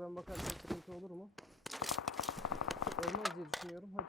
ben bakarsam sıkıntı olur mu? Olmaz diye düşünüyorum. Hadi.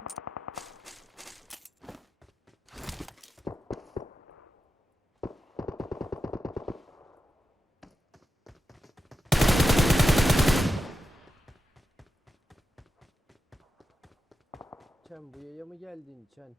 Çen bu yaya mı geldin Çen?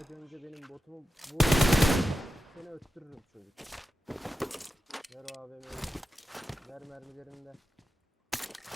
Az önce benim botumu vurdun. Seni öttürürüm çocuk. Ver o AVM'yi. Ver mermilerini de.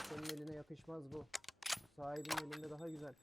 Senin eline yakışmaz bu. Sahibinin elinde daha güzel.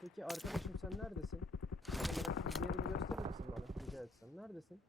Peki arkadaşım sen neredesin? Yerini gösterir misin bana rica etsem? Neredesin?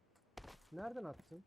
Nereden attın?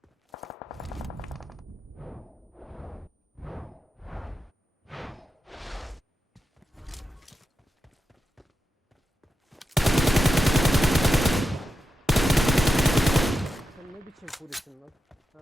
Sen ne biçim fulisin lan? Ha?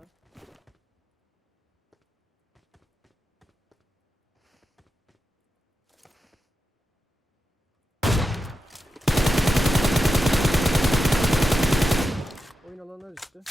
Oyun alanına düştü.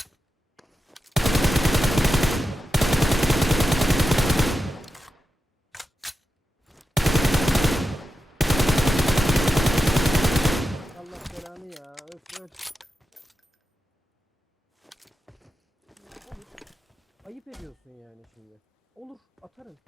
Ayıp ediyorsun yani şimdi. Olur atarım.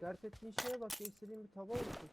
Dert ettiğin şeye bak istediğin bir tava olsun.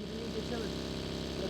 Yirmiyi geçemedim. Ya,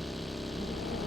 bir iki yıl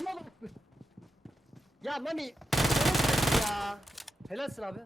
Ama bak. Ya Mami. ya. Helalsin abi.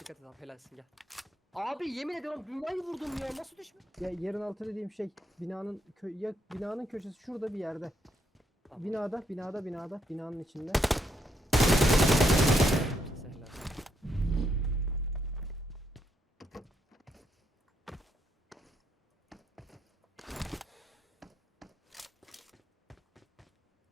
Dikkat et abi helalsin gel. Abi yemin ediyorum dünyayı vurdum ya nasıl düşmüş? Ya yerin altı dediğim şey binanın kö ya binanın köşesi şurada bir yerde. Tamam. Binada, binada, binada, binanın içinde.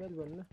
Gel benimle.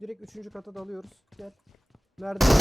Direkt üçüncü kata dalıyoruz. Gel. Merdiven.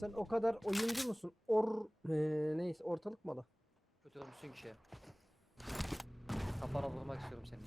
Sen o kadar oyuncu musun? Or Ee, neyse ortalık malı. Kötü olmuşsun ki. Kafana vurmak istiyorum seni.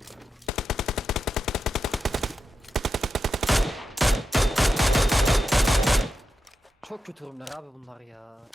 Çok kötü durumlar abi bunlar ya.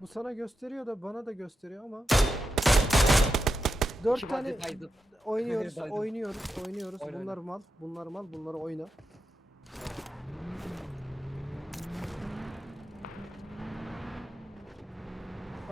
Bu sana gösteriyor da bana da gösteriyor ama. Dört tane baydım. oynuyoruz, Baydım. oynuyoruz, oynuyoruz. Oyna, bunlar mal, bunlar mal, bunları oyna.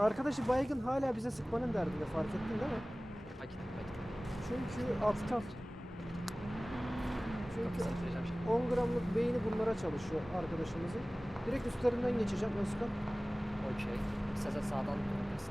Arkadaşı baygın hala bize sıkmanın derdinde fark ettin değil mi? Çünkü aptal. Çünkü Kafasını bitireceğim şimdi. 10 gramlık beyni bunlara çalışıyor arkadaşımızın. Direkt üstlerinden geçeceğim Özkan. Okey. İstersen sağdan dönebiliriz.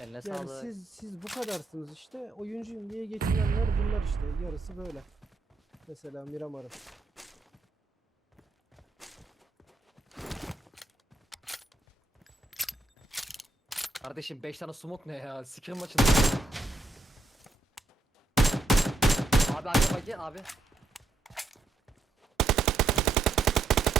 Eline Yani sağlık. siz siz bu kadarsınız işte. Oyuncuyum diye geçinenler bunlar işte. Yarısı böyle. Mesela Miramar'ın. Kardeşim 5 tane smoke ne ya? Sikirim maçında. Abi abi bagi abi.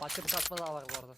Başka bir katma daha var bu arada.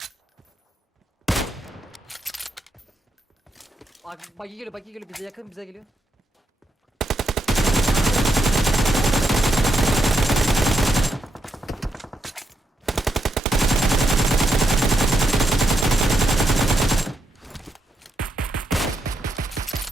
Bagi geliyor bagi geliyor bize yakın bize geliyor.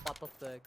Patlattık.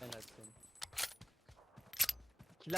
Helalsin.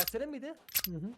Senin miydi? Hı hı.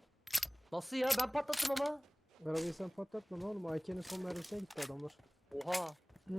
Nasıl ya? Ben patlattım ama. Arabayı sen patlatma ne oğlum. AK'nin son mermisine gitti adamlar. Oha. Hı.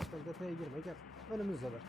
Özkan detaya girme gel. Önümüzdeler.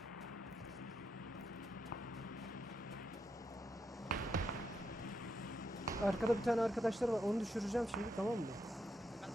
Arkada bir tane arkadaşlar var. Onu düşüreceğim şimdi tamam mı?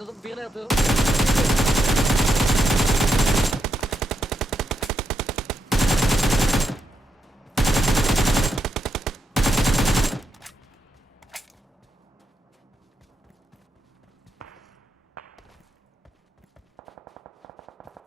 Ben de birine yatıyorum.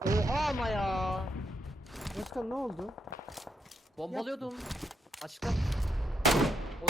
Oha ama ya. Özkan ne oldu? Bombalıyordum. Açıkla. O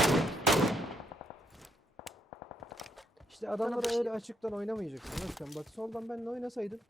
İşte adamlara şey- öyle açıktan oynamayacaksın Özkan. Bak soldan benimle oynasaydın.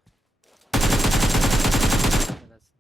Helalsin.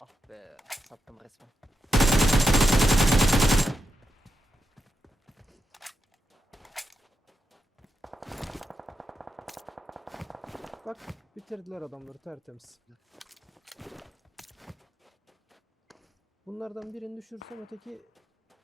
Ah be, sattım resmen. Bak bitirdiler adamları tertemiz. Bunlardan birini düşürsem öteki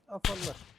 afallar.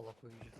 Allah koyucu.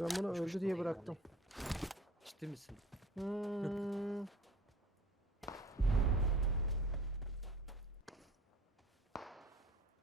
Ben bunu Koşmuş öldü diye bıraktım. Ciddi misin? Hmm.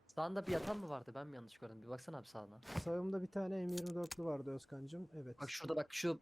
Sağında bir yatan mı vardı? Ben mi yanlış gördüm? Bir baksana abi sağına. Sağımda bir tane M24'lü vardı Özkancım. Evet. Bak şurada bak şu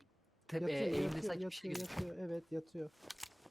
tep yatıyor, e, eğimde yatıyor, sanki bir şey yatıyor. Evet yatıyor.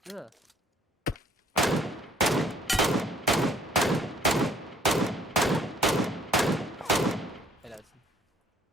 Değil mi?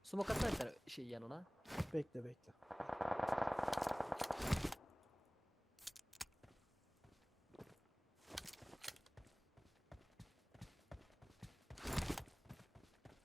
Smoke atsana sen şey yanına. Bekle bekle.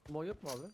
Smoke yok mu abi?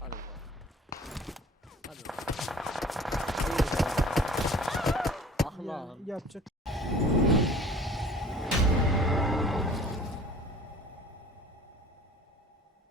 Hadi bakalım. Hadi bakalım. Ah lan. Yapacak